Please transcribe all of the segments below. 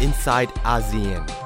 inside ASEAN.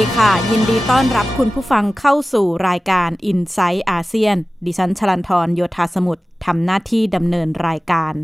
ดีค่ะ ยินดีต้อนรับคุณผู้ฟังเข้าสู่รายการ i n s i ซต์อาเซียน ดิฉันชลันทรโยธาสมุทรทำหน้าที่ดำเนินรายการ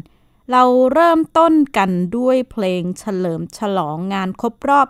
เราเริ่มต้นกันด้วยเพลงเฉลิมฉลองงานครบรอบ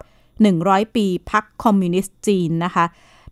100 ปีพักคอมมิวนิสต์จีนนะคะ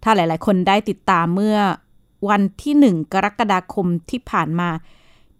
ถ้าหลาย ๆ คนได้ติดตามเมื่อวันที่ 1 กรกฎาคมที่ผ่านมา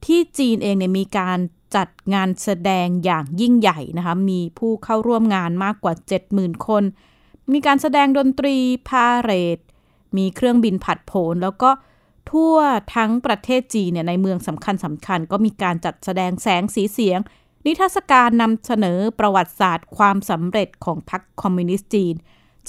ที่จีนเองเนี่ยมีการจัดงานแสดงอย่างยิ่งใหญ่นะคะ มีผู้เข้าร่วมงานมากกว่า 70,000 คน มีการแสดงดนตรีพาเรด มีเครื่องบินผัดโผนแล้วก็ทั่วทั้งประเทศจีนเนี่ยในเมืองสำคัญสำคัญก็มีการจัดแสดงแสงสีเสียง นิทรรศการนำเสนอประวัติศาสตร์ ความสำเร็จของพรรคคอมมิวนิสต์จีน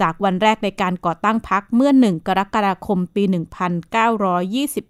จากวันแรกในการก่อตั้งพรรคเมื่อ 1 กรกฎาคมปี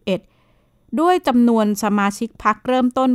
1921 ด้วยจำนวนสมาชิกพรรคเริ่มต้น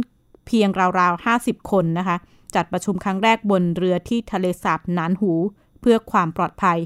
เพียงราวๆ 50 คนนะคะ จัดประชุมครั้งแรกบนเรือที่ทะเลสาบหนานหู เพื่อความปลอดภัย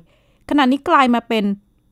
ขณะนี้กลายมาเป็น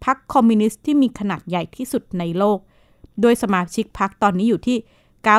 พรรคคอมมิวนิสต์ที่มีขนาดใหญ่ที่สุดในโลก โดยสมาชิกพรรคตอนนี้อยู่ที่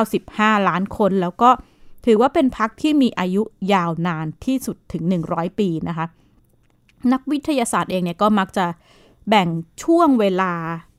95 ล้านคน แล้วก็ถือว่าเป็นพรรคที่มีอายุยาวนานที่สุดถึง 100 ปีนะคะ นักประวัติศาสตร์เองเนี่ยก็มักจะแบ่งช่วงเวลา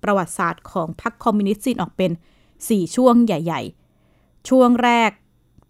ประวัติศาสตร์ของพรรคคอมมิวนิสต์จีนออกเป็น 4 ช่วงใหญ่ ๆ ช่วงแรก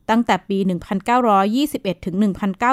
ตั้งแต่ปี 1921 ถึง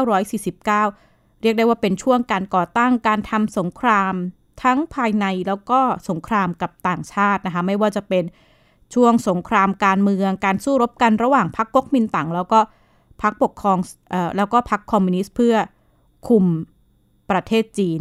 1949 เรียกได้ว่าเป็นช่วงการก่อตั้งการทำสงคราม ทั้งภายในแล้วก็สงครามกับต่างชาตินะคะไม่ว่าจะเป็นช่วงสงครามการเมือง การสู้รบกันระหว่างพรรคก๊กมินตั๋งแล้วก็พรรคปกครองออแล้วก็พรรคคอมมิวนิสต์เพื่อคุมประเทศจีน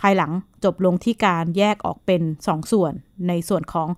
ภายหลังจบลงที่การแยกออกเป็นสองส่วน ในส่วนของ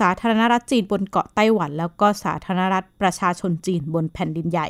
สาธารณรัฐจีนบนเกาะไต้หวัน แล้วก็สาธารณรัฐประชาชนจีนบนแผ่นดินใหญ่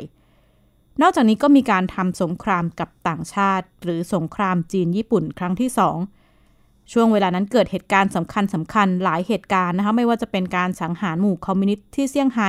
นอกจากนี้ก็มีการทำสงครามกับต่างชาติ หรือสงครามจีนญี่ปุ่นครั้งที่สองช่วงเวลานั้นเกิดเหตุการณ์สำคัญสำคัญหลายเหตุการณ์นะคะไม่ว่าจะเป็นการสังหารหมู่คอมมิวนิสต์ที่เซี่ยงไฮ้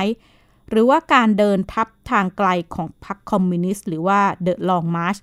หรือว่าการเดินทัพทางไกลของพรรคคอมมิวนิสต์หรือว่า The Long March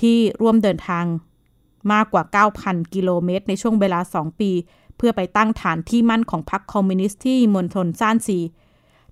ที่ร่วมเดินทางมากกว่า 9,000 กิโลเมตร ในช่วงเวลา 2 ปี เพื่อไปตั้งฐานที่มั่นของพรรคคอมมิวนิสต์ที่มณฑลซ่านซี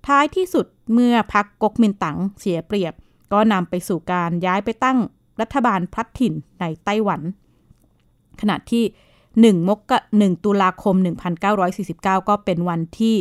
ท้ายที่สุดเมื่อพรรคก๊กมินตั๋งเสียเปรียบ ก็นำไปสู่การย้ายไปตั้งรัฐบาลพลัดถิ่นในไต้หวัน ขณะที่ 1 มก1ตุลาคม 1949 ก็เป็นวันที่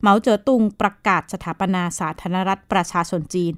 เหมาเจ๋อตุงประกาศสถาปนาสาธารณรัฐประชาชนจีน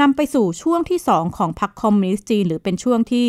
นำไปสู่ช่วงที่2ของพรรคคอมมิวนิสต์จีน หรือเป็นช่วงที่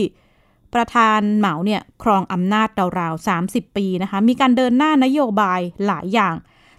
ประธานเหมาเนี่ยครองอำนาจราวๆ30 ปีนะคะ มีการเดินหน้านโยบายหลายอย่าง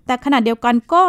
แต่ขณะเดียวกันก็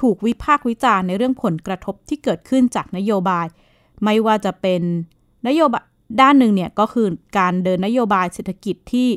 ถูกวิพากษ์วิจารณ์ในเรื่องผลกระทบที่เกิดขึ้นจากนโยบาย ไม่ว่าจะเป็นนโยบายด้านหนึ่งเนี่ยก็คือการเดินนโยบายเศรษฐกิจที่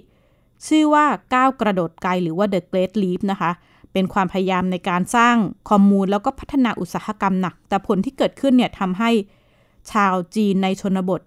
ชื่อว่าก้าวกระโดดไกลหรือว่า The Great Leap นะคะ เป็นความพยายามในการสร้างคอมมูนแล้วก็พัฒนาอุตสาหกรรมหนัก แต่ผลที่เกิดขึ้นเนี่ยทำให้ชาวจีนในชนบท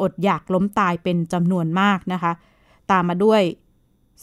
อดอยากล้มตายเป็นจำนวนมากนะคะ ตามมาด้วย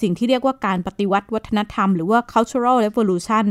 สิ่งที่เรียกว่าการปฏิวัติวัฒนธรรมหรือว่า cultural revolution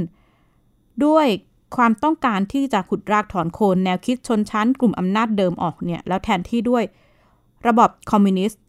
ด้วยความต้องการที่จะขุดรากถอนโคนแนวคิดชนชั้นกลุ่มอำนาจเดิมออกเนี่ย แล้วแทนที่ด้วยระบบคอมมิวนิสต์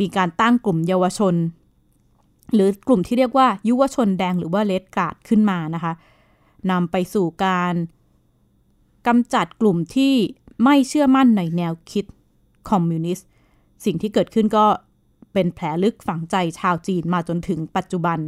มีการตั้งกลุ่มเยาวชน หรือกลุ่มที่เรียกว่ายุวชนแดงหรือว่าเลดการ์ดขึ้นมานะคะนำไปสู่การกำจัดกลุ่มที่ไม่เชื่อมั่นในแนวคิดคอมมิวนิสต์ สิ่งที่เกิดขึ้นก็เป็นแผลลึกฝังใจชาวจีนมาจนถึงปัจจุบัน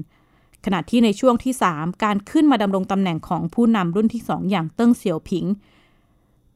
ขณะที่ในช่วงที่ 3 การขึ้นมาดำรงตำแหน่งของผู้นำรุ่นที่ 2 อย่างเติ้งเสี่ยวผิง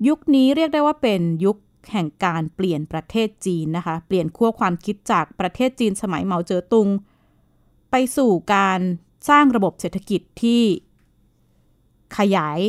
ยุคนี้เรียกได้ว่าเป็นยุคแห่งการเปลี่ยนประเทศจีนนะคะ เปลี่ยนขั้วความคิดจากประเทศจีนสมัยเหมาเจ๋อตุง ไปสู่การสร้างระบบเศรษฐกิจที่ขยาย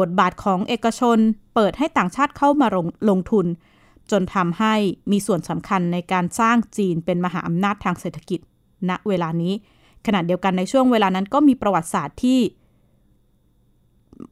บทบาทของเอกชน เปิดให้ต่างชาติเข้ามาลงลงทุน จนทำให้มีส่วนสำคัญในการสร้างจีนเป็นมหาอำนาจทางเศรษฐกิจณเวลานี้ ขณะเดียวกันในช่วงเวลานั้นก็มีประวัติศาสตร์ที่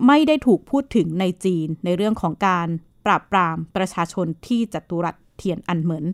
ไม่ได้ถูกพูดถึงในจีนในเรื่องของการปราบปรามประชาชนที่จัตุรัสเทียนอันเหมิน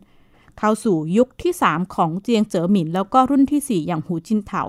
เข้าสู่ยุคที่ 3 ของเจียงเจ๋อหมิน แล้วก็รุ่นที่ 4 อย่างหูจินเถา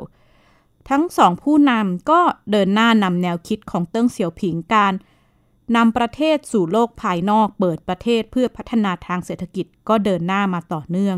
ทั้งสองผู้นำก็เดินหน้านำแนวคิดของเติ้งเสี่ยวผิงการนำประเทศสู่โลกภายนอกเปิดประเทศเพื่อพัฒนาทางเศรษฐกิจก็เดินหน้ามาต่อเนื่อง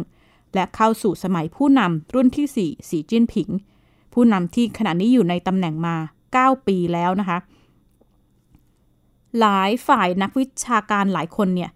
และเข้าสู่สมัยผู้นำรุ่นที่ 4 สีจิ้นผิง ผู้นำที่ขณะนี้อยู่ในตำแหน่งมา 9 ปีแล้วนะคะ หลายฝ่ายนักวิชาการหลายคนเนี่ย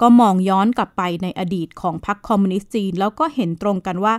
ก็มองย้อนกลับไปในอดีตของพรรคคอมมิวนิสต์จีน แล้วก็เห็นตรงกันว่า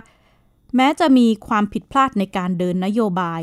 แม้จะมีความผิดพลาดในการเดินนโยบาย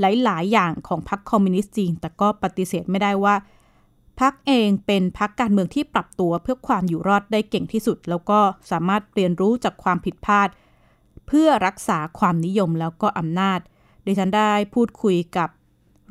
หลาย ๆ อย่างของพรรคคอมมิวนิสต์จีน แต่ก็ปฏิเสธไม่ได้ว่า พรรคเองเป็นพรรคการเมืองที่ปรับตัวเพื่อความอยู่รอดได้เก่งที่สุด แล้วก็สามารถเรียนรู้จากความผิดพลาด เพื่อรักษาความนิยมแล้วก็อำนาจ ดิฉันได้พูดคุยกับ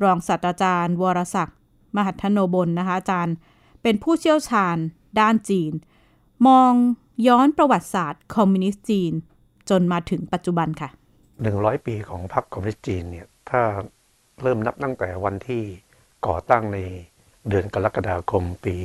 รองศาสตราจารย์ วรศักดิ์มหัทโนบลนะคะอาจารย์ เป็นผู้เชี่ยวชาญ ด้านจีน มองย้อนประวัติศาสตร์คอมมิวนิสต์จีน จนมาถึงปัจจุบันค่ะหนึ่งร้อยปีของพรรคคอมมิวนิสต์จีนเนี่ยถ้าเริ่มนับตั้งแต่วันที่ก่อตั้งใน เดือนกรกฎาคมปี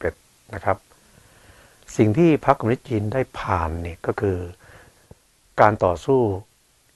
1921 นะครับ สิ่งที่พรรคคอมมิวนิสต์จีนได้ผ่านเนี่ยก็คือการต่อสู้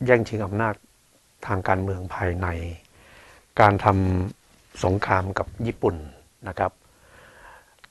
แย่งชิงอำนาจทางการเมืองภายใน การทำสงครามกับญี่ปุ่นนะครับ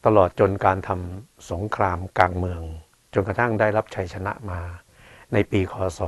ตลอดจนการทำสงครามกลางเมือง จนกระทั่งได้รับชัยชนะมาในปีคศ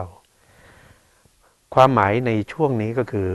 1949 ความหมายในช่วงนี้ก็คือ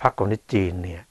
พรรคคอมมิวนิสต์จีนเนี่ย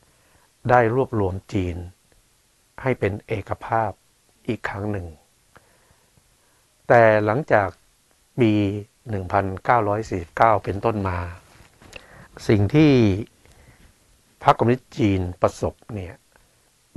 ได้รวบรวมจีน ให้เป็นเอกภาพอีกครั้งหนึ่ง แต่หลังจากปี 1949 เป็นต้นมา สิ่งที่พรรคคอมมิวนิสต์จีนประสบเนี่ย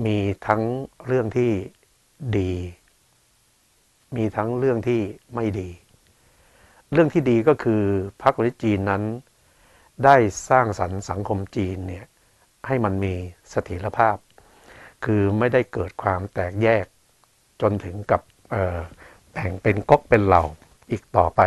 มีทั้งเรื่องที่ดี มีทั้งเรื่องที่ไม่ดี เรื่องที่ดีก็คือพรรคคอมมิวนิสต์จีนนั้น ได้สร้างสรรค์สังคมจีนเนี่ยให้มันมีเสถียรภาพ คือไม่ได้เกิดความแตกแยกจนถึงกับแบ่งเป็นก๊กเป็นเหล่าอีกต่อไป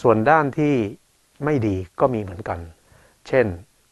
ส่วนด้านที่ไม่ดีก็มีเหมือนกัน เช่น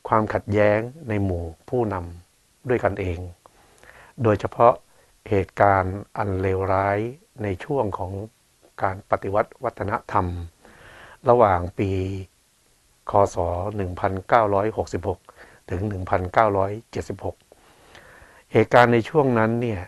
ความขัดแย้งในหมู่ผู้นำด้วยกันเอง โดยเฉพาะเหตุการณ์อันเลวร้ายในช่วงของการปฏิวัติวัฒนธรรม ระหว่างปี คศ 1966 ถึง 1976 เหตุการณ์ในช่วงนั้นเนี่ย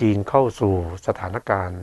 จีนเข้าสู่สถานการณ์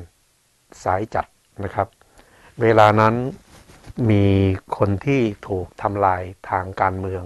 สายจัดนะครับ เวลานั้นมีคนที่ถูกทำลายทางการเมือง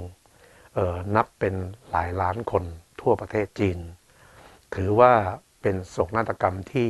ออนับเป็นหลายล้านคนทั่วประเทศจีน ถือว่าเป็นโศกนาฏกรรมที่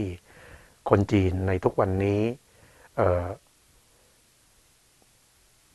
คนจีนในทุกวันนี้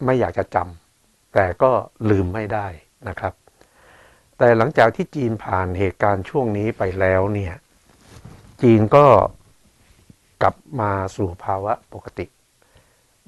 ไม่อยากจะจำแต่ก็ลืมไม่ได้นะครับ แต่หลังจากที่จีนผ่านเหตุการณ์ช่วงนี้ไปแล้วเนี่ย จีนก็กลับมาสู่ภาวะปกติ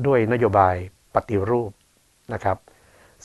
ด้วยนโยบายปฏิรูปนะครับ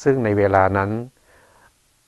ซึ่งในเวลานั้น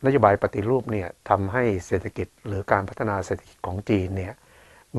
นโยบายปฏิรูปเนี่ยทำให้เศรษฐกิจหรือการพัฒนาเศรษฐกิจของจีนเนี่ย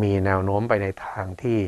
มีแนวโน้มไปในทางที่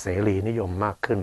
เสรีนิยมมากขึ้น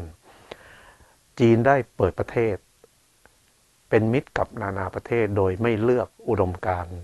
จีนได้เปิดประเทศ เป็นมิตรกับนานาประเทศโดยไม่เลือกอุดมการณ์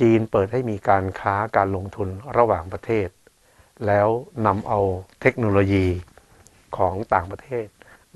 จีนเปิดให้มีการค้าการลงทุนระหว่างประเทศ แล้วนำเอาเทคโนโลยีของต่างประเทศ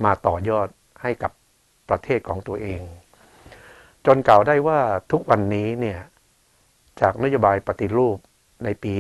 มาต่อยอดให้กับประเทศของตัวเอง จนกล่าวได้ว่าทุกวันนี้เนี่ย จากนโยบายปฏิรูปในปี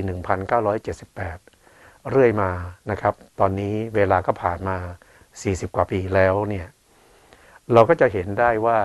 1978 เรื่อยมานะครับ ตอนนี้เวลาก็ผ่านมา 40 กว่าปีแล้วเนี่ย เราก็จะเห็นได้ว่า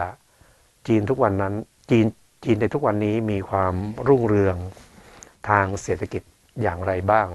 จีนทุกวันนั้นจีนจีนในทุกวันนี้มีความรุ่งเรืองทางเศรษฐกิจอย่างไรบ้าง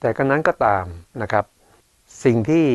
แต่ก็นั้นก็ตามนะครับ สิ่งที่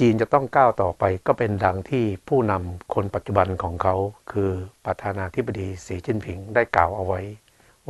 จีนจะต้องก้าวต่อไปก็เป็นดังที่ผู้นำคนปัจจุบันของเขา คือประธานาธิบดีสีจิ้นผิงได้กล่าวเอาไว้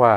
ว่า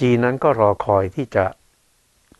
จีนนั้นก็รอคอยที่จะ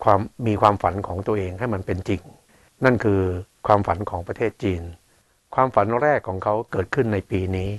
ความมีความฝันของตัวเองให้มันเป็นจริง นั่นคือความฝันของประเทศจีน ความฝันแรกของเขาเกิดขึ้นในปีนี้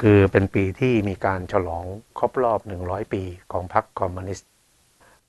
คือเป็นปีที่มีการฉลองครบรอบ 100 ปีของพรรคคอมมิวนิสต์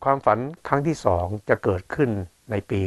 ความฝันครั้งที่สองจะเกิดขึ้นในปี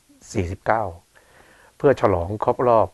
2049 เพื่อฉลองครบรอบ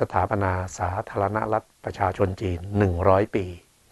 สถาปนาสาธารณรัฐประชาชนจีน 100 ปี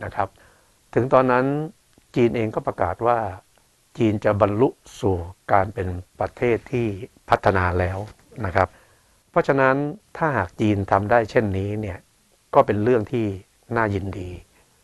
นะครับ ถึงตอนนั้นจีนเองก็ประกาศว่าจีนจะบรรลุสู่การเป็นประเทศที่พัฒนาแล้วนะครับ ราะฉะนั้นถ้าหากจีนทำได้เช่นนี้เนี่ยก็เป็นเรื่องที่น่ายินดี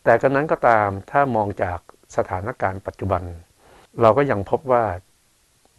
แต่กระนั้นก็ตามถ้ามองจากสถานการณ์ปัจจุบัน เราก็ยังพบว่า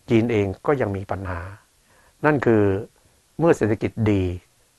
จีนเองก็ยังมีปัญหา นั่นคือเมื่อเศรษฐกิจดี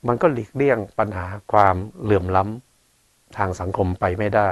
มันก็หลีกเลี่ยงปัญหาความเหลื่อมล้ำทางสังคมไปไม่ได้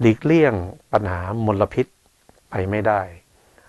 หลีกเลี่ยงปัญหามลพิษไปไม่ได้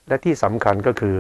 และที่สำคัญก็คือ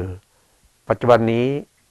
ปัจจุบันนี้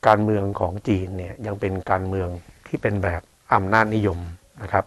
การเมืองของจีนเนี่ยยังเป็นการเมืองที่เป็นแบบอำนาจนิยมนะครับ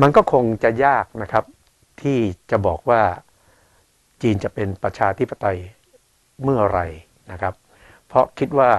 มันก็คงจะยากนะครับที่จะบอกว่าจีนจะเป็นประชาธิปไตยเมื่อไรนะครับ เพราะคิดว่า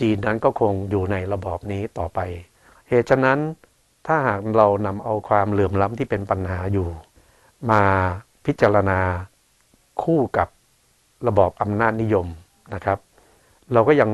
จีนนั้นก็คงอยู่ในระบอบนี้ต่อไป เหตุฉะนั้นถ้าหากเรานำเอาความเหลื่อมล้ำที่เป็นปัญหาอยู่ มาพิจารณาคู่กับระบอบอำนาจนิยมนะครับ เราก็ยัง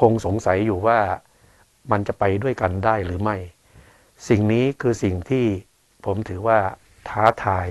คงสงสัยอยู่ว่ามันจะไปด้วยกันได้หรือไม่ สิ่งนี้คือสิ่งที่ผมถือว่าท้าทาย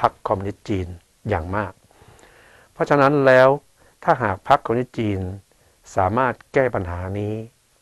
พรรคคอมมิวนิสต์จีนอย่างมาก เพราะฉะนั้นแล้วถ้าหากพรรคคอมมิวนิสต์จีน สามารถแก้ปัญหานี้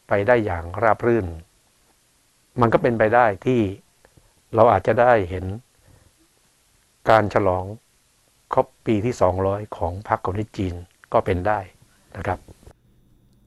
ไปได้อย่างราบรื่น มันก็เป็นไปได้ที่เราอาจจะได้เห็นการฉลองครบปีที่ 200 ของพรรคคอมมิวนิสต์จีนก็เป็นได้นะครับ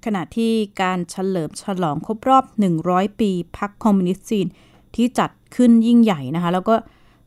ขณะที่การเฉลิมฉลองครบรอบ 100 ปีพรรคคอมมิวนิสต์จีนที่จัดขึ้นยิ่งใหญ่นะคะ แล้วก็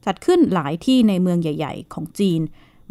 จัดขึ้นหลายที่ในเมืองใหญ่ ๆ ของจีน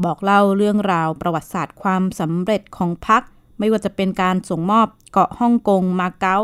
บอกเล่าเรื่องราวประวัติศาสตร์ความสำเร็จของพรรคไม่ว่าจะเป็นการส่งมอบเกาะฮ่องกงมาเก๊า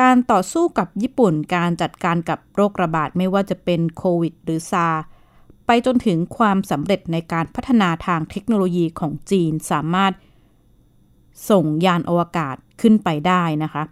การต่อสู้กับญี่ปุ่นการจัดการกับโรคระบาดไม่ว่าจะเป็นโควิด หรือซา ไปจนถึงความสำเร็จในการพัฒนาทางเทคโนโลยีของจีนสามารถ ส่งยานอวกาศขึ้นไปได้นะคะ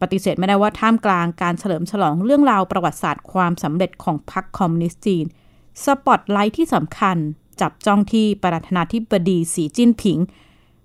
ปฏิเสธไม่ได้ว่าท่ามกลางการเฉลิมฉลองเรื่องราวประวัติศาสตร์ความสำเร็จของพรรคคอมมิวนิสต์จีน สปอตไลท์ที่สำคัญจับจ้องที่ประธานาธิบดีสีจิ้นผิง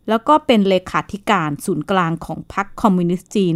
แล้วก็เป็นเลขาธิการศูนย์กลางของพรรคคอมมิวนิสต์จีน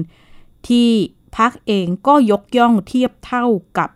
ที่พรรคเองก็ยกย่องเทียบเท่ากับ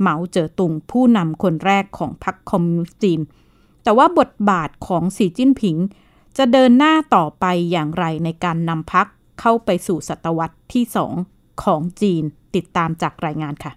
เหมาเจ๋อตุงผู้นำคนแรกของพรรคคอมมิวนิสต์จีน แต่ว่าบทบาทของสีจิ้นผิง จะเดินหน้าต่อไปอย่างไรในการนำพรรคเข้าไปสู่ศตวรรษที่ 2 ของจีนติดตามจากรายงานค่ะ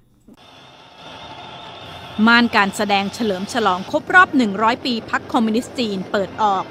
ม่านการแสดงเฉลิมฉลองครบรอบ 100 ปีพรรคอมมิวนิสต์จีนเปิดออก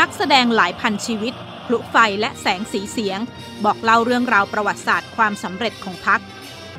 นักแสดงหลายพันชีวิตพลุไฟและแสงสีเสียง บอกเล่าเรื่องราวประวัติศาสตร์ความสำเร็จของพรรค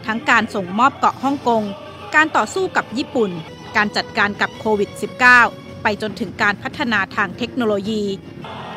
ทั้งการส่งมอบเกาะฮ่องกง การต่อสู้กับญี่ปุ่น การจัดการกับโควิด -19 ไปจนถึงการพัฒนาทางเทคโนโลยี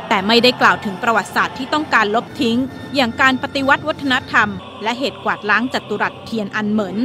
แต่ไม่ได้กล่าวถึงประวัติศาสตร์ที่ต้องการลบทิ้ง อย่างการปฏิวัติวัฒนธรรม และเหตุกวาดล้างจัตุรัสเทียนอันเหมิน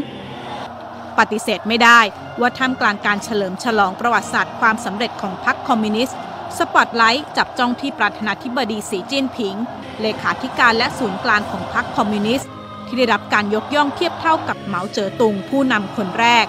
ปฏิเสธไม่ได้ว่าท่ามกลางการเฉลิมฉลองประวัติศาสตร์ความสำเร็จของพรรคคอมมิวนิสต์สปอตไลท์จับจ้องที่ประธานาธิบดีสีจิ้นผิง เลขาธิการและศูนย์กลางของพรรคคอมมิวนิสต์ที่ได้รับการยกย่องเทียบเท่ากับเหมาเจ๋อตุงผู้นำคนแรก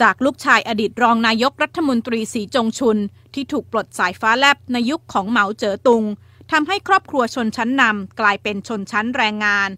จากลูกชายอดีตรองนายกรัฐมนตรีสีจงชุน ที่ถูกปลดสายฟ้าแลบในยุคของเหมาเจ๋อตุงทำให้ครอบครัวชนชั้นนำกลายเป็นชนชั้นแรงงาน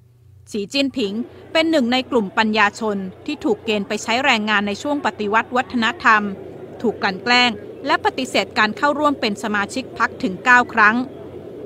สีจิ้นผิงเป็นหนึ่งในกลุ่มปัญญาชนที่ถูกเกณฑ์ไปใช้แรงงานในช่วงปฏิวัติวัฒนธรรม ถูกกลั่นแกล้ง และปฏิเสธการเข้าร่วมเป็นสมาชิกพรรคถึง 9 ครั้ง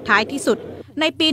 ท้ายที่สุดในปี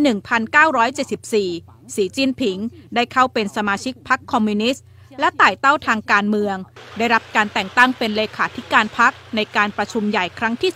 1974 สีจิ้นผิงได้เข้าเป็นสมาชิกพรรคคอมมิวนิสต์ และไต่เต้าทางการเมือง ได้รับการแต่งตั้งเป็นเลขาธิการพรรคในการประชุมใหญ่ครั้งที่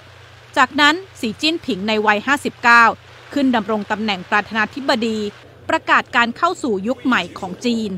18 จากนั้นสีจิ้นผิงในวัย 59 ขึ้นดำรงตำแหน่งประธานาธิบดี ประกาศการเข้าสู่ยุคใหม่ของจีน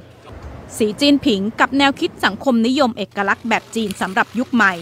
สีจิ้นผิงกับแนวคิดสังคมนิยมเอกลักษณ์แบบจีนสำหรับยุคใหม่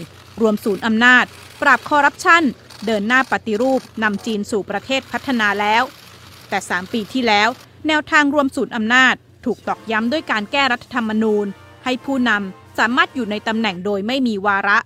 รวมศูนย์อำนาจ ปราบคอร์รัปชันเดินหน้าปฏิรูปนำจีนสู่ประเทศพัฒนาแล้ว แต่ 3 ปีที่แล้ว แนวทางรวมศูนย์อำนาจ ถูกตอกย้ำด้วยการแก้รัฐธรรมนูญ ให้ผู้นำสามารถอยู่ในตำแหน่งโดยไม่มีวาระ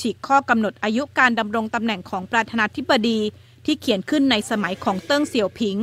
ฉีกข้อกำหนดอายุการดำรงตำแหน่งของประธานาธิบดีที่เขียนขึ้นในสมัยของเติ้งเสี่ยวผิง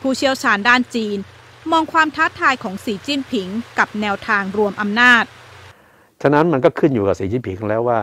ผู้เชี่ยวชาญด้านจีน มองความท้าทายของสีจิ้นผิง กับแนวทางรวมอำนาจ ฉะนั้นมันก็ขึ้นอยู่กับสีจิ้นผิงแล้วว่า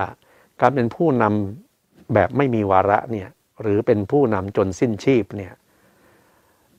การเป็นผู้นำแบบไม่มีวาระเนี่ยหรือเป็นผู้นำจนสิ้นชีพเนี่ย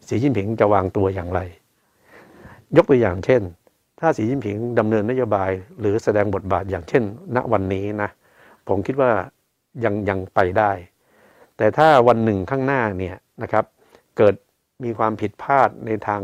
สีจิ้นผิงจะวางตัวอย่างไร ยกตัวอย่างเช่น ถ้าสีจิ้นผิงดำเนินนโยบาย หรือแสดงบทบาทอย่างเช่น ณวันนี้นะ ผมคิดว่ายังยังไปได้ แต่ถ้าวันหนึ่งข้างหน้าเนี่ยนะครับ เกิดมีความผิดพลาดในทาง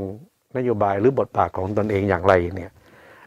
นโยบายหรือบทบาทของตนเองอย่างไรเนี่ย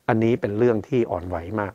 อันนี้เป็นเรื่องที่อ่อนไหวมาก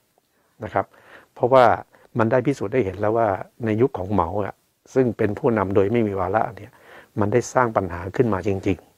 นะครับ เพราะว่ามันได้พิสูจน์ได้เห็นแล้วว่าในยุคของเหมาอะซึ่งเป็นผู้นำโดยไม่มีวาระเนี่ย มันได้สร้างปัญหาขึ้นมาจริง ๆ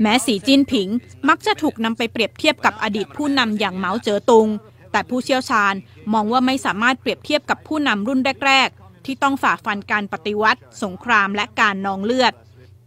แม้สีจิ้นผิงมักจะถูกนำไปเปรียบเทียบกับอดีตผู้นำอย่างเหมาเจ๋อตุง แต่ผู้เชี่ยวชาญมองว่าไม่สามารถเปรียบเทียบกับผู้นำรุ่นแรก ๆ ที่ต้องฝ่าฟันการปฏิวัติ สงครามและการนองเลือด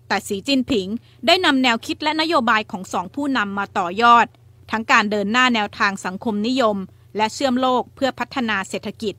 แต่สีจิ้นผิงได้นำแนวคิดและนโยบายของสองผู้นำมาต่อยอด ทั้งการเดินหน้าแนวทางสังคมนิยม และเชื่อมโลกเพื่อพัฒนาเศรษฐกิจ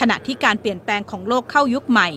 ขณะที่การเปลี่ยนแปลงของโลกเข้ายุคใหม่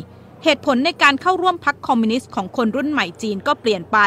เหตุผลในการเข้าร่วมพักคอมมิวนิสต์ของคนรุ่นใหม่จีนก็เปลี่ยนไป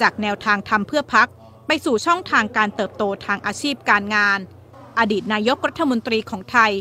จากแนวทางทำเพื่อพัก ไปสู่ช่องทางการเติบโตทางอาชีพการงาน อดีตนายกรัฐมนตรีของไทย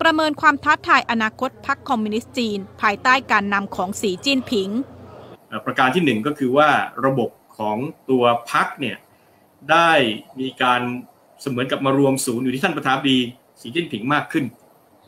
ประเมินความท้าทายอนาคตพักคอมมิวนิสต์จีน ภายใต้การนำของสีจิ้นผิง ประการที่หนึ่งก็คือว่าระบบของตัวพักเนี่ยได้มีการเสมือนกับมารวมศูนย์อยู่ที่ท่านประธานดีสีจิ้นผิงมากขึ้น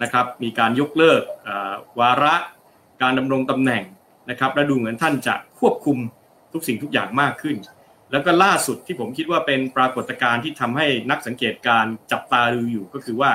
นะครับมีการยกเลิกวาระการดำรงตำแหน่งนะครับและดูเหมือนท่านจะควบคุม ทุกสิ่งทุกอย่างมากขึ้น แล้วก็ล่าสุดที่ผมคิดว่าเป็นปรากฏการณ์ที่ทำให้นักสังเกตการจับตาดูอยู่ก็คือว่า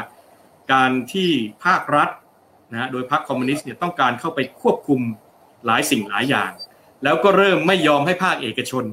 การที่ภาครัฐนะโดยพรรคคอมมิวนิสต์เนี่ยต้องการเข้าไปควบคุมหลายสิ่งหลายอย่าง แล้วก็เริ่มไม่ยอมให้ภาคเอกชน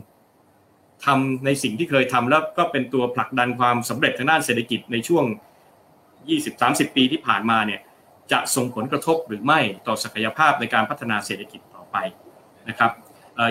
ทำในสิ่งที่เคยทำแล้วก็เป็นตัวผลักดันความสำเร็จทางด้านเศรษฐกิจในช่วง 20-30 ปีที่ผ่านมาเนี่ยจะส่งผลกระทบหรือไม่ต่อศักยภาพในการพัฒนาเศรษฐกิจต่อไปนะครับ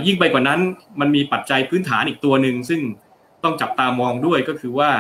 ยิ่งไปกว่านั้นมันมีปัจจัยพื้นฐานอีกตัวหนึ่งซึ่งต้องจับตามองด้วยก็คือว่า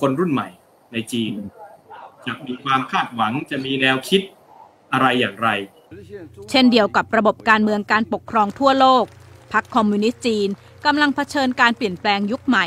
คนรุ่นใหม่ในจีน จะมีความคาดหวังจะมีแนวคิดอะไรอย่างไร เช่นเดียวกับระบบการเมืองการปกครองทั่วโลกพรรคคอมมิวนิสต์จีนกำลังเผชิญการเปลี่ยนแปลงยุคใหม่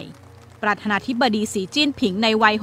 ประธานาธิบดีสีจิ้นผิงในวัย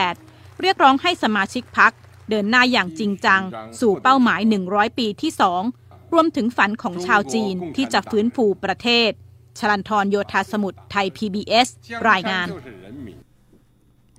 68 เรียกร้องให้สมาชิกพรรคเดินหน้าอย่างจริงจัง สู่เป้าหมาย 100 ปีที่ 2 รวมถึงฝันของชาวจีนที่จะฟื้นฟูประเทศ ชลันทรโยธาสมุทรไทย PBS รายงาน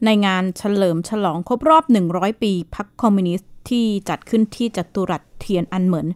ในงานเฉลิมฉลองครบรอบ 100 ปีพรรคคอมมิวนิสต์ที่จัดขึ้นที่จัตุรัสเทียนอันเหมิน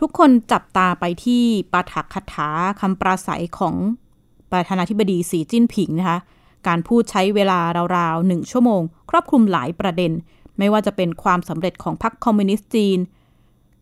ทุกคนจับตาไปที่ปาฐกคาถาคำปราศัยของประธานาธิบดีสีจิ้นผิงนะคะ การพูดใช้เวลาราวๆหนึ่งชั่วโมง ครอบคลุมหลายประเด็น ไม่ว่าจะเป็นความสำเร็จของพรรคคอมมิวนิสต์จีน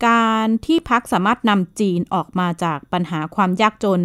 การที่พรรคสามารถนำจีนออกมาจากปัญหาความยากจน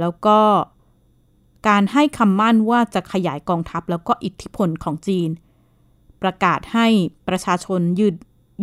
แล้วก็การให้คำมั่นว่าจะขยายกองทัพแล้วก็อิทธิพลของจีน ประกาศให้ประชาชนยืด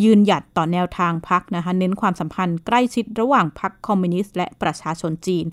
ยืนหยัดต่อแนวทางพรรคนะคะเน้นความสัมพันธ์ใกล้ชิดระหว่างพรรคคอมมิวนิสต์และประชาชนจีน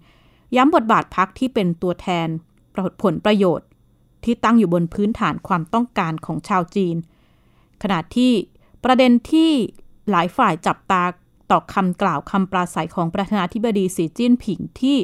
ย้ำบทบาทพรรคที่เป็นตัวแทนผลประโยชน์ ที่ตั้งอยู่บนพื้นฐานความต้องการของชาวจีน ขณะที่ประเด็นที่ หลายฝ่ายจับตาต่อคำกล่าวคำปราศัยของประธานาธิบดีสีจิ้นผิงที่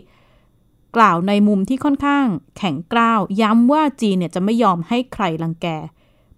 กล่าวในมุมที่ค่อนข้างแข็งกร้าว ย้ำว่าจีนเนี่ยจะไม่ยอมให้ใครลังแก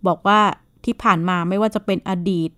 บอกว่าที่ผ่านมาไม่ว่าจะเป็นอดีต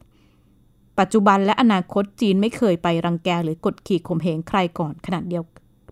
ปัจจุบันและอนาคตจีนไม่เคยไปรังแกหรือกดขี่ข่มเหงใครก่อนขนาดเดียว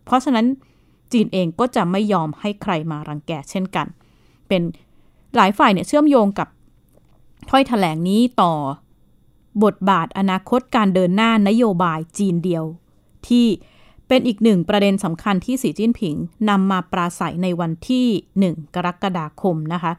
เพราะฉะนั้นจีนเองก็จะไม่ยอมให้ใครมารังแกเช่นกัน เป็นหลายฝ่ายเนี่ยเชื่อมโยงกับถ้อยถแถลงนี้ต่อ บทบาทอนาคตการเดินหน้านโยบายจีนเดียว ที่เป็นอีกหนึ่งประเด็นสำคัญที่สีจิ้นผิงนำมาปราศัยในวันที่ 1 กรกฎาคมนะคะ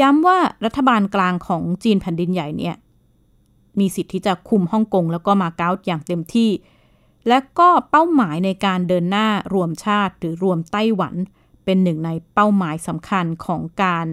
ย้ำว่ารัฐบาลกลางของจีนแผ่นดินใหญ่เนี่ยมีสิทธิ์ที่จะคุมฮ่องกงแล้วก็มาเก๊าอย่างเต็มที่ และก็เป้าหมายในการเดินหน้ารวมชาติหรือรวมไต้หวัน เป็นหนึ่งในเป้าหมายสำคัญของการ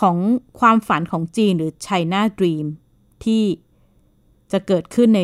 ของความฝันของจีนหรือ China Dream ที่จะเกิดขึ้นใน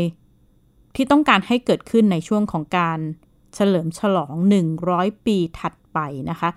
ที่ต้องการให้เกิดขึ้นในช่วงของการเฉลิมฉลอง 100 ปีถัดไปนะคะ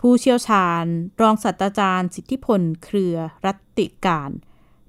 ผู้เชี่ยวชาญ รองศาสตราจารย์ สิทธิพล เครือรัติการ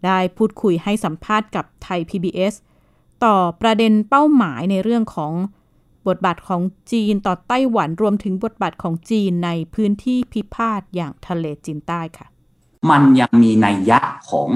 ได้พูดคุยให้สัมภาษณ์กับไทย PBS ต่อประเด็นเป้าหมายในเรื่องของบทบาทของจีนต่อไต้หวันรวมถึงบทบาทของจีนในพื้นที่พิพาทอย่างทะเลจีนใต้ค่ะ มันยังมีนัยยะของ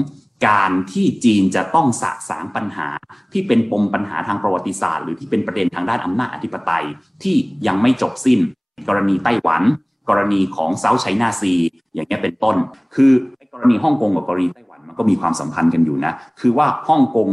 การที่จีนจะต้องสะสางปัญหาที่เป็นปมปัญหาทางประวัติศาสตร์ หรือที่เป็นประเด็นทางด้านอำนาจอธิปไตยที่ยังไม่จบสิ้น กรณีไต้หวัน กรณีของเซาท์ไชน่าซี อย่างนี้เป็นต้น คือกรณีฮ่องกงกับกรณีไต้หวันมันก็มีความสัมพันธ์กันอยู่นะ คือว่าฮ่องกง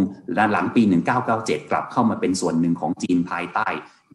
หลังปี 1997 กลับเข้ามาเป็นส่วนหนึ่งของจีนภายใต้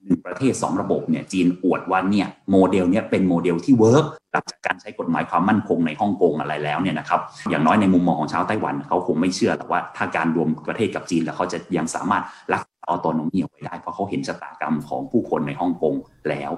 หนึ่งประเทศ2ระบบเนี่ยจีนอวดว่าเนี่ยโมเดลเนี่ยเป็นโมเดลที่ work หลังจากการใช้กฎหมายความมั่นคงในฮ่องกงอะไรแล้วเนี่ยนะครับอย่างน้อยในมุมมองของชาวไต้หวันเขาคงไม่เชื่อหรอกว่าถ้าการรวมประเทศกับจีนแล้วเขาจะยังสามารถรักษา autonomy ไว้ได้ เพราะเขาเห็นชะตากรรมของผู้คนในฮ่องกงแล้ว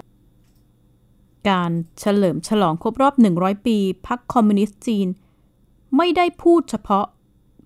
การเฉลิมฉลองครบรอบ 100 ปีพรรคคอมมิวนิสต์จีน ไม่ได้พูดเฉพาะ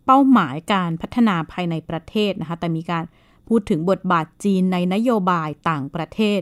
เป้าหมายการพัฒนาภายในประเทศนะคะแต่มีการ พูดถึงบทบาทจีนในนโยบายต่างประเทศ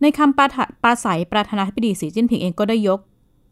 ในคำปราปราศัยประธานาธิบดีสีจิ้นผิงเองก็ได้ยก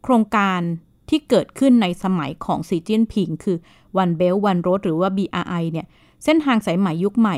โครงการที่เกิดขึ้นในสมัยของสีจิ้นผิง คือ One Belt One Road หรือว่า BRI เนี่ยเส้นทางสายใหม่ยุคใหม่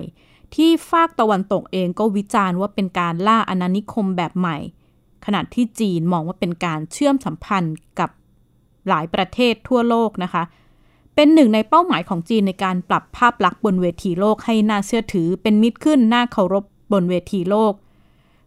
ที่ฝากตะวันตกเองก็วิจารณ์ว่าเป็นการล่าอาณานิคมแบบใหม่ ขณะที่จีนมองว่าเป็นการเชื่อมสัมพันธ์กับหลายประเทศทั่วโลกนะคะ เป็นหนึ่งในเป้าหมายของจีนในการปรับภาพลักษณ์บนเวทีโลกให้น่าเชื่อถือ เป็นมิตรขึ้นน่าเคารพบนเวทีโลก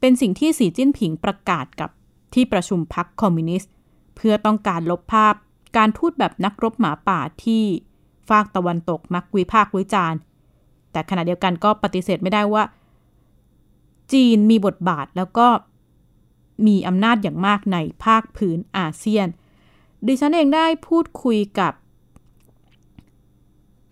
เป็นสิ่งที่สีจิ้นผิงประกาศกับที่ประชุมพรรคคอมมิวนิสต์ เพื่อต้องการลบภาพการทูตแบบนักรบหมาป่าที่ฝากตะวันตกมักวิพากษ์วิจารณ์ แต่ขณะเดียวกันก็ปฏิเสธไม่ได้ว่า จีนมีบทบาทแล้วก็มีอำนาจอย่างมากในภาคพื้นอาเซียน ดิฉันเองได้พูดคุยกับ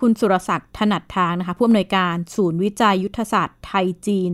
คุณสุรศักดิ์ถนัดทางนะคะผู้อำนวยการศูนย์วิจัยยุทธศาสตร์ไทยจีน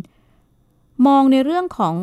มองในเรื่องของ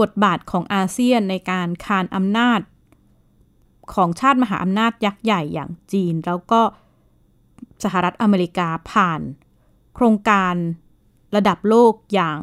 บทบาทของอาเซียนในการคานอำนาจ ของชาติมหาอำนาจยักษ์ใหญ่อย่างจีน แล้วก็สหรัฐอเมริกาผ่าน โครงการระดับโลกอย่าง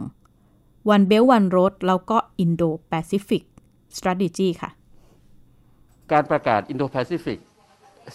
One Belt One Road แล้วก็ Indo-Pacific Strategy ค่ะ การประกาศ Indo-Pacific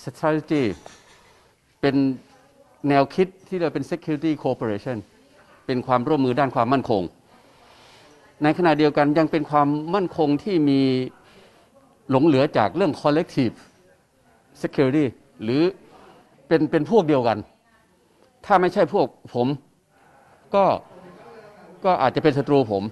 Strategy เป็นแนวคิดที่เราเป็น security cooperation เป็นความร่วมมือด้านความมั่นคง ในขณะเดียวกันยังเป็นความมั่นคงที่มีหลงเหลือจากเรื่อง collective security หรือเป็นเป็นพวกเดียวกัน ถ้าไม่ใช่พวกผมก็ก็อาจจะเป็นศัตรูผม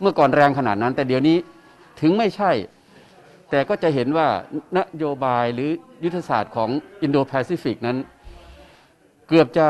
เมื่อก่อนแรงขนาดนั้น แต่เดี๋ยวนี้ถึงไม่ใช่ แต่ก็จะเห็นว่านโยบายหรือยุทธศาสตร์ของ Indo-Pacific นั้น เกือบจะ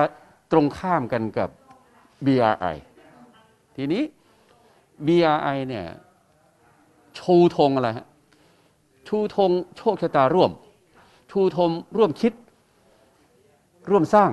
ตรงข้ามกันกับ BRI ทีนี้ BRI เนี่ยชูธงอะไรฮะชูธงโชคชะตาร่วม ชูธงร่วมคิด ร่วมสร้าง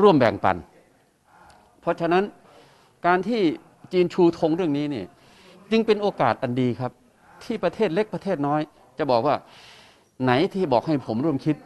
ร่วมแบ่งปัน เพราะฉะนั้นการที่จีนชูธงเรื่องนี้เนี่ยจึงเป็นโอกาสอันดีครับ ที่ประเทศเล็กประเทศน้อย จะบอกว่าไหนที่บอกให้ผมร่วมคิด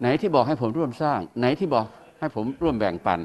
ไหนที่บอกให้ผมร่วมสร้าง ไหนที่บอกให้ผมร่วมแบ่งปัน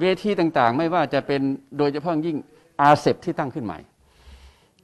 เวทีต่างๆ ไม่ว่าจะเป็นโดยเฉพาะยิ่งอาเซบที่ตั้งขึ้นใหม่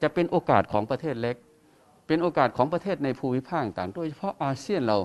จะเป็นโอกาสของประเทศเล็ก เป็นโอกาสของประเทศในภูมิภาคต่างโดยเฉพาะอาเซียนเรา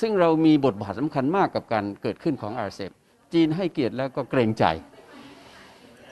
ซึ่งเรามีบทบาทสำคัญมากกับการเกิดขึ้นของอาเซบจีนให้เกียรติแล้วก็เกรงใจ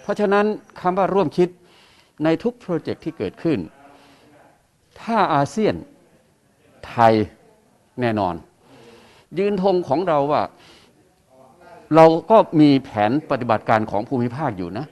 เพราะฉะนั้นคำว่าร่วมคิดในทุกโปรเจกต์ที่เกิดขึ้น ถ้าอาเซียนไทย แน่นอน ยืนธงของเราว่า เราก็มีแผนปฏิบัติการของภูมิภาคอยู่นะ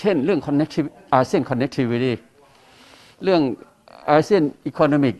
เช่นเรื่อง connectivity อาเซียน connectivity เรื่องอาเซียน economic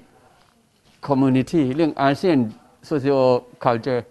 community เรื่องอาเซียน socio culture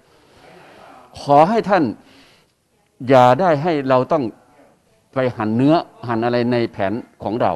ขอให้ท่านอย่าได้ให้เราต้องไปหันเนื้อหันอะไรในแผนของเรา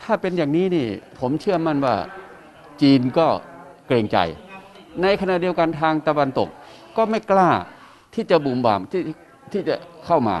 ถ้าเป็นอย่างนี้นี่ ผมเชื่อมั่นว่าจีนก็ เกรงใจ ในขณะเดียวกันทางตะวันตกก็ไม่กล้าที่จะบุ่มบามที่ที่จะเข้ามา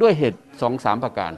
ด้วยเหตุสองสามประการ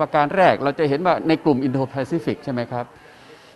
ประการแรกเราจะเห็นว่าในกลุ่ม Indo-Pacific ใช่ไหมครับ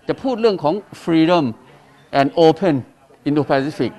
จะพูดเรื่องของ freedom and open Indo-Pacific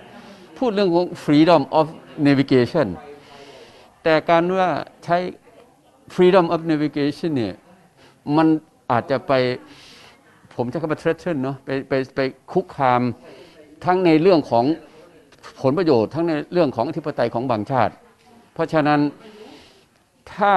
พูดเรื่องของ freedom of navigation แต่การว่าใช้ freedom of navigation เนี่ยมันอาจจะไป ผมใช้คำว่า threaten เนาะไปไปไปคุกคามทั้งในเรื่องของผลประโยชน์ ทั้งในเรื่องของอธิปไตยของบางชาติ เพราะฉะนั้นถ้า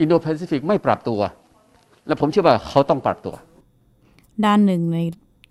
อินโดแปซิฟิกไม่ปรับตัว และผมเชื่อว่าเขาต้องปรับตัว ด้านหนึ่งใน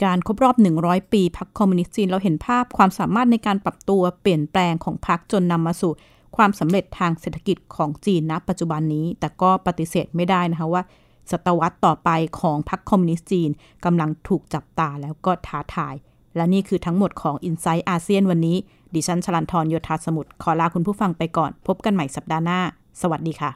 การครบรอบ 100 ปีพรรคคอมมิวนิสต์จีน เราเห็นภาพความสามารถในการปรับตัวเปลี่ยนแปลงของพรรคจนนำมาสู่ความสำเร็จทางเศรษฐกิจของจีนณปัจจุบันนี้ แต่ก็ปฏิเสธไม่ได้นะคะว่า ศตวรรษต่อไปของพรรคคอมมิวนิสต์จีนกำลังถูกจับตาแล้วก็ท้าทาย และนี่คือทั้งหมดของ i n s i ซต์อาเซียนวันนี้ ดิฉันชลันทรโยธาสมุทรขอลาคุณผู้ฟังไปก่อน พบกันใหม่สัปดาห์หน้า สวัสดีค่ะ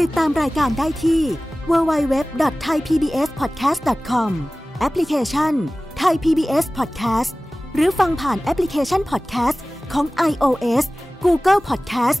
ติดตามรายการได้ที่ www.thaipbspodcast.com แอปพลิเคชัน Thai PBS Podcast หรือฟังผ่านแอปพลิเคชัน Podcast ของ iOS Google Podcast